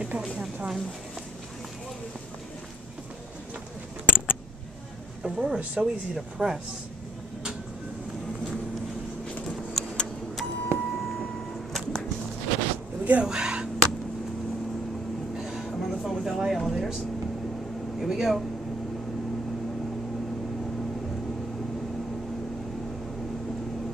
It goes down time. Aurora is so easy to press. Here we go. I'm on the phone with LA Elevators. Here we go.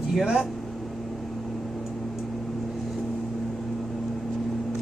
Do you hear that?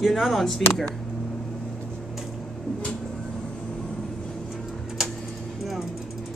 You're not on speaker. No,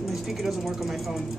my speaker doesn't work on my phone.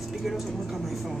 Speaker doesn't work on my phone.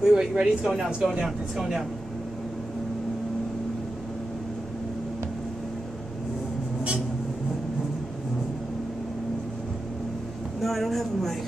Wait, wait, you ready? It's going down, it's going down, it's going down. No, I don't have a mic.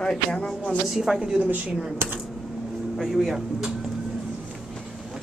Alright, down on one. Let's see if I can do the machine room. Alright, here we go.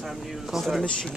Time do you Call for the machine.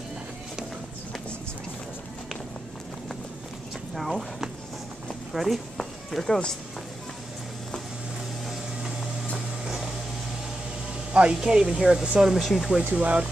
Now, ready? Here it goes. Oh, you can't even hear it. The soda machine's way too loud.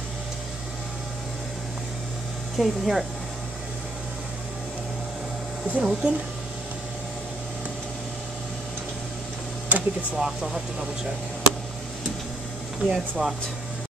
Can't even hear it. Is it open? I think it's locked. I'll have to double check. Yeah, it's locked.